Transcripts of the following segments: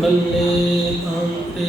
मल्ले अम्बे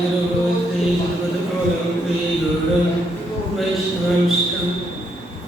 निरवदे निरवदकमलम्बे दुर्गं वैष्णवंश्चं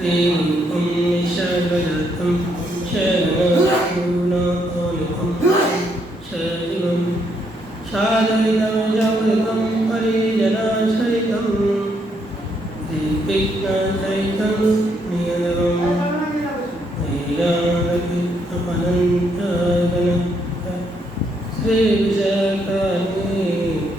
देवं शरणं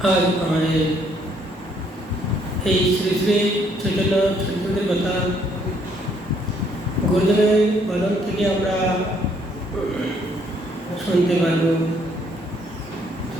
आज हमारे श्री चैतन्य चंद्रदेव बता গুরুদেবের বদল থেকে আমরা শুনতে পারব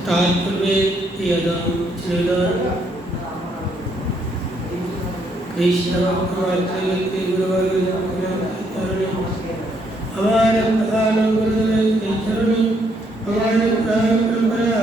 তার পূর্বে প্রিয়দম ছিল কৃষ্ণ আমার আমার প্রধান গুরুদেবের চরণে আমার প্রাণ পরম্পরা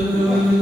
গুরুবর্গ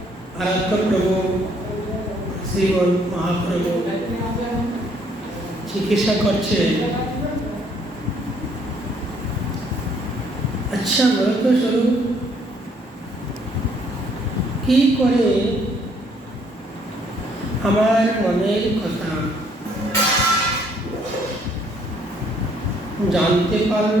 জানতে পারল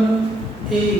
এই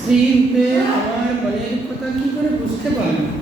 শ্রী রূপে আমার মনের কথা কি করে বুঝতে পারলো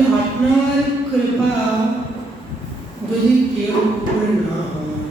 যে আপনার কৃপা যদি কেউ উপরে না হয়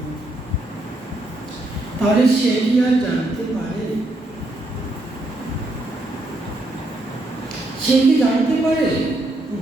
তাহলে সে কি আর জানতে পারে সে কি জানতে পারে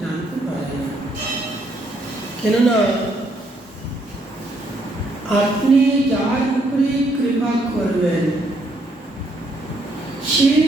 জানতে পারে না কেননা আপনি যার উপরে কৃপা করবেন সেই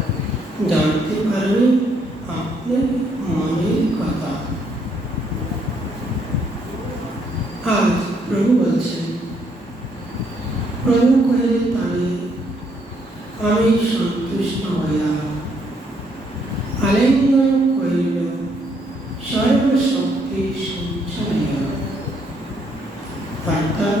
পারতাম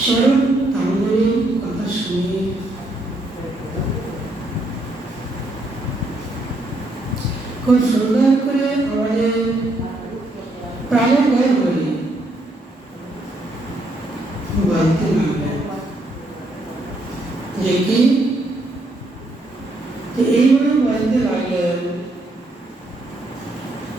স্বয়ং তাম্বরের কথা শুনে খুব সুন্দর করে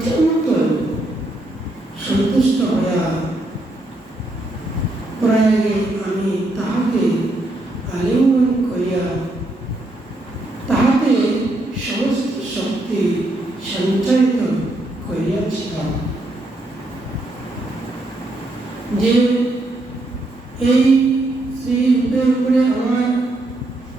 Thank you.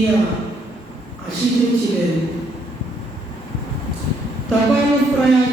দিয়া আসিতেছিলেন তখন প্রায়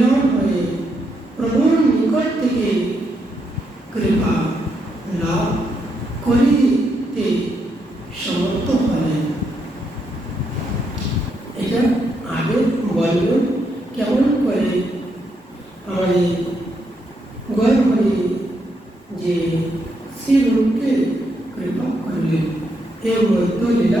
ev olduğu ile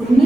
onun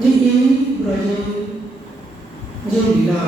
যে এই ব্রজে যে লীলা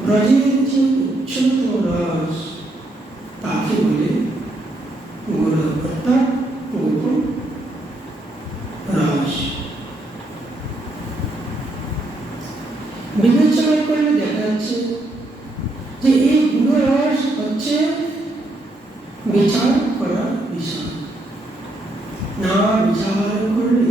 ব্রজের যে উচ্চতম রস তাকে বলে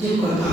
যে কথা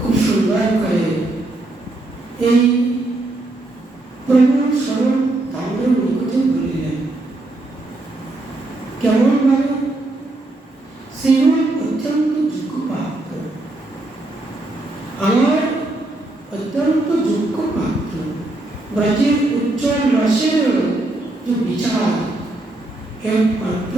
খুব সুন্দর করে এই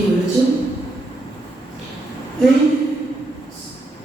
কি বলেছেন? এই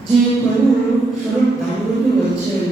যে প্রভু স্বরূপ ধামগুলোকে বলছেন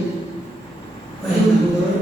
ওহে ধামগর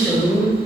স্বরূপ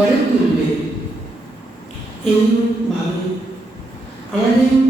করে তুলবে। এইভাবে আমাদের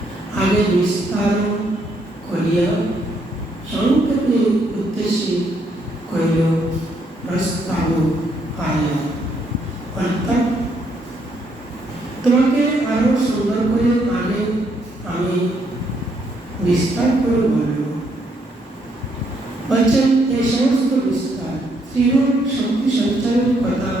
શરીરનું શક્તિ સંચાલન કરતા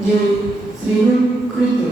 જે સ્ત્રીનું કૃત્ય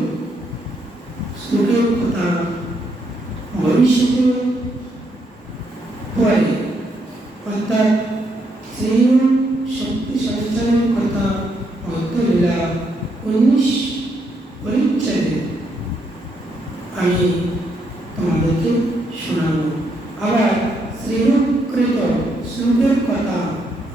સૂર્ય હતા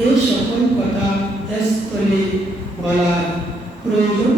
এই সকল কথা স্থলে বলার প্রয়োজন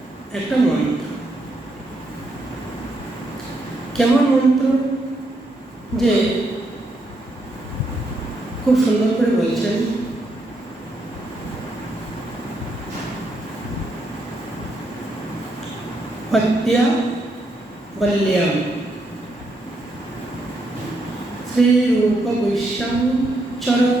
চরণ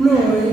নয়।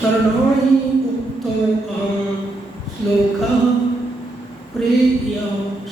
চরণাই উত্তরকং শ্লোক প্রেয়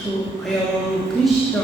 সোয়ং কৃষ্ণ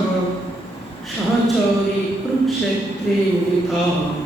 সহচরে কুরুক্ষেত্রে নিধা।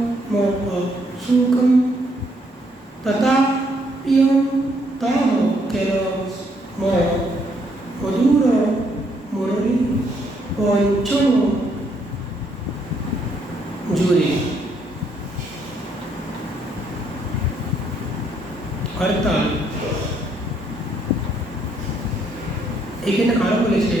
এখানে কারও বলেছে?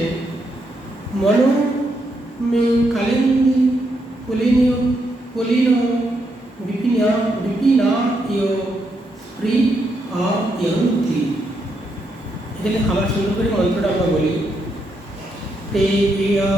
মন মে কালিন্দি পুলিনীয় পুলিন বিপিনা বিপিনা, ইয় প্রি আয়ন্তি এখানে আবার সুন্দর করে মন্ত্রটা আমরা বলি। প্রিয়া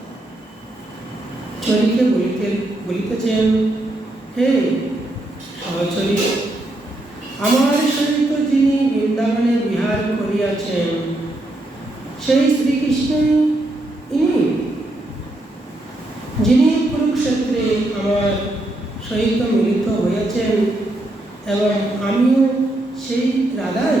সেই রাধাই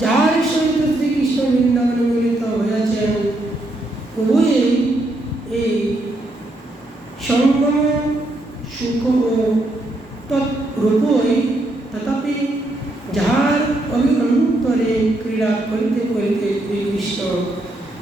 যার সহিত শ্রীকৃষ্ণ বৃন্দাবনে মিলিত হইয়াছেন উভয়ে এই সঙ্গম সুখ ও তৎরূপই তথাপি যাহার অভিঅন্তরে ক্রীড়া করিতে করিতে শ্রীকৃষ্ণ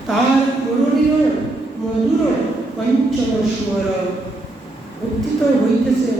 তার মুরলীয় মধুর পঞ্চম স্বর উত্থিত হইতেছেন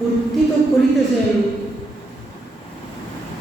উত্থিত করিতেছেন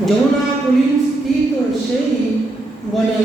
যমুনা পুলিন স্থিত সেই বনে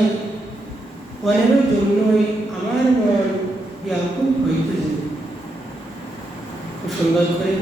বনের জন্যই আমার মন ব্যাকুল হইতেছে খুব সুন্দর করে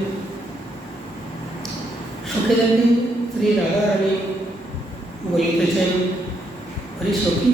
সুখে দেখে শ্রী রাধা রানী বলিতেছেন আরে সখী?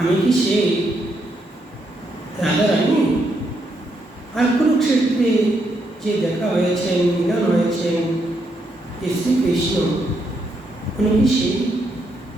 আমি কি সে রাধা রানী আর কুরুক্ষেত্রে যে দেখা হয়েছেন, মিলন হয়েছেন শ্রীকৃষ্ণ, উনি কি সেই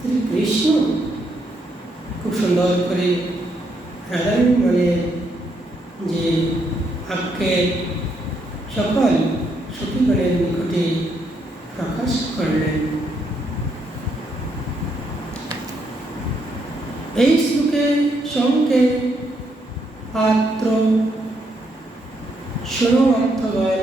শ্রীকৃষ্ণ খুব সুন্দর করে রাধারানী মানে যে আক্ষের সকল সখীগণের নিকটে প্রকাশ করলেন এই শ্লোকে সঙ্গে পাত্র শোনো অর্থগণ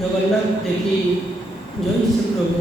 জগন্নাথ দেখি জয় শ্রী প্রভু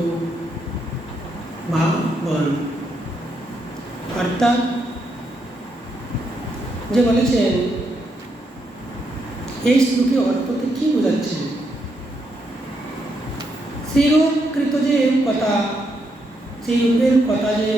ভাবন অর্থাৎ যে বলেছেন এই শ্লোকে অর্থতে কি বোঝাচ্ছে রূপকৃত যে কথা সেই রূপের কথা যে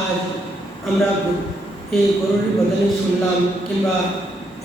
আজ আমরা এই গরুরি বদলে শুনলাম কিংবা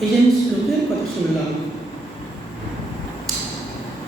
এই যে শ্লোকের কথা শুনলাম।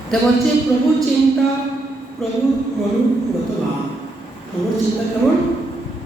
তা বলছে প্রভু চিন্তা, প্রভু মনোগত ভাব প্রভুর চিন্তা কেমন?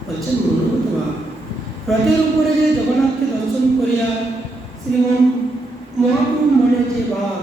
বলছেন মনোগত ভাব রথের উপরে যে জগন্নাথকে দর্শন করিয়া শ্রীমন মহাপ্রভুর মনে যে ভাব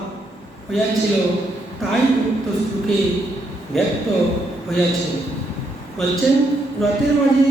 হইয়াছিল, তাই উক্ত শ্লোকে ব্যক্ত হইয়াছে বলছেন, রথের মাঝে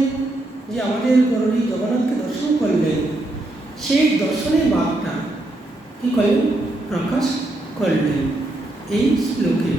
যে আমাদের গরুড়ি জগন্নাথকে দর্শন করলেন সেই দর্শনের ভাবটা কী করলেন প্রকাশ করলেন এই শ্লোকে।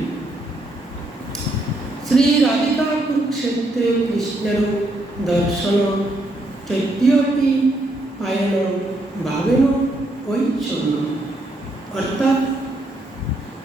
শ্রী রাধিকা কুরুক্ষেত্রে কৃষ্ণের দর্শন চৈত্যপি পায়ন ভাবেন ঐচ্ছন্ন অর্থাৎ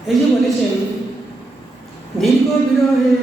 এই যে বলেছেন, দীর্ঘ বিরহে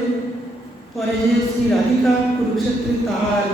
পরে যে শ্রী রাধিকা কুরুক্ষেত্রে তাহার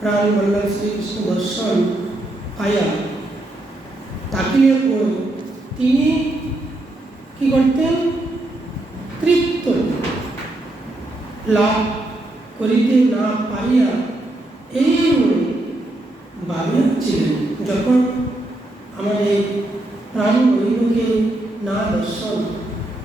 প্রাণ বল্লভ শ্রীকৃষ্ণ দর্শন পাইয়া তাকিয়ে তিনি কি করতেন? তৃপ্ত লাভ করিতে না পারিয়া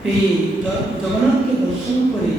পেয়ে জগন্নাথকে দর্শন করে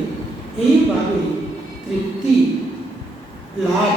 এইভাবে তৃপ্তি লাভ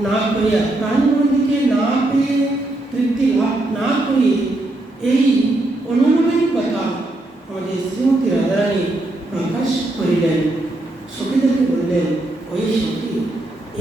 না করিয়া প্রাণবন্ধীকে না পেয়ে তৃপ্তি লাভ না করে এই অনুভবের কথা আমাদের শ্রীমতী রাধারানী প্রকাশ করিলেন সখীদেরকে বললেন ওই সখী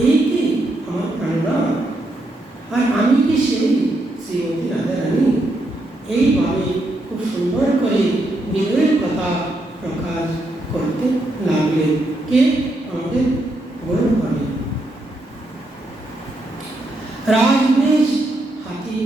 এই কি আমার প্রাণনা আর আমি কি সেই শ্রীমতী রাধারানী এইভাবে খুব সুন্দর করে বিনয়ের কথা প্রকাশ করতে লাগলেন কে আমাদের বড় হবে রাজবেশ হাতি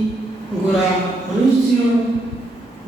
গোড়া মনুষ্য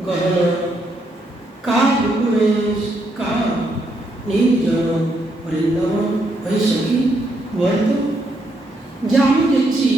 গহন কা ভূপেশ কা নির্জন বৃন্দাবন হয়ে সখী বলত যা আমি দেখছি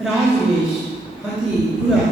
রাজবেশ হাতি পুরা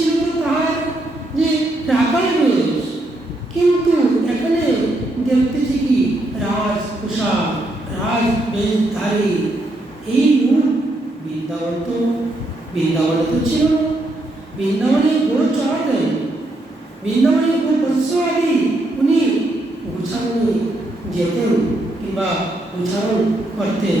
যেতেন কিংবা উচ্চারণ করতেন।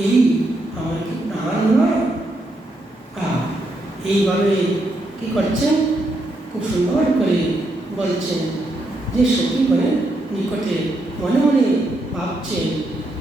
এই আমার কি নারায়ণ নয়? এইভাবে কি করছেন খুব সুন্দর করে বলছেন যে সত্যি মানে নিকটে মনে মনে ভাবছেন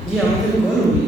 যে আমাদের গর্বে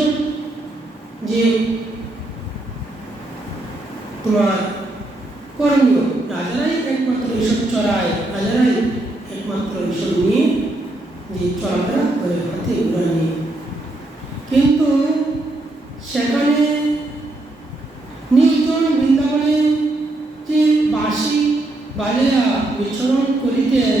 বিচরণ করিতেন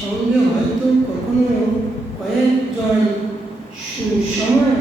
সঙ্গে হয়তো কখনো কয়েকজন সময়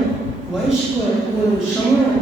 বয়স্ক ও সময়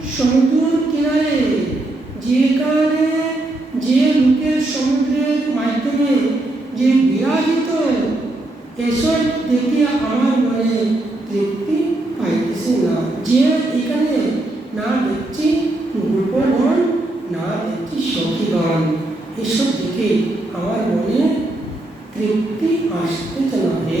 তৃপ্তি আশ্রিতনাথে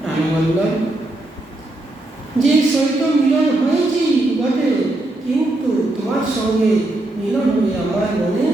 প্রাণবল্লভ যে সহিত মিলন হয়েছি বটে, কিন্তু তোমার সঙ্গে মিলন হয়ে আমার মনে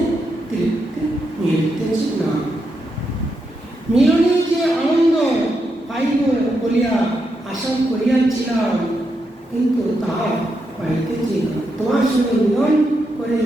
তৃপ্তি মিলতেছে না। মিলনে যে আনন্দ পাইব বলিয়া আশা করিয়াছিলাম, কিন্তু তাহা পাইতেছি না। তোমার সঙ্গে মিলন করে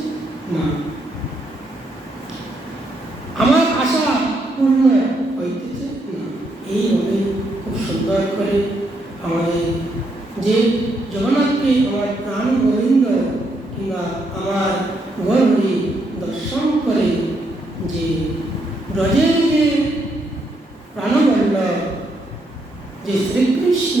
যে শ্রীকৃষ্ণ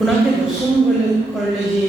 ওনাকে দর্শন করলে যে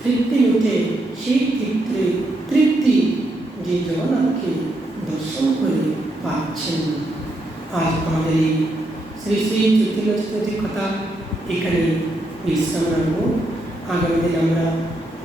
তৃপ্তি উঠে, সেই তৃপ্তি তৃপ্তি যে জগন্নাথকে দর্শন করে পাচ্ছেন। আজ আমাদের এই শ্রী শ্রী চৈতন্য কথা এখানে বিশ্রাম রাখব। আগামী দিন আমরা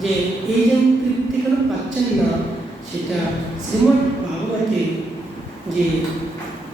যে এই যে তৃপ্তি কেন পাচ্ছেন না, সেটা শ্রীমৎ ভাগবতে যে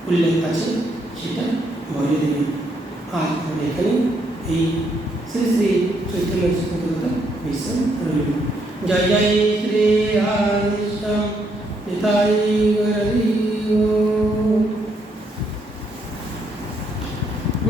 উল্লেখ আছে সেটা বলে দেবে আর আমরা এখানে এই শ্রী শ্রী চৈতন্য কথা বিশ্রাম রইল। জয় জয় শ্রী গৌরী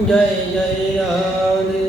জয় জয় রাধে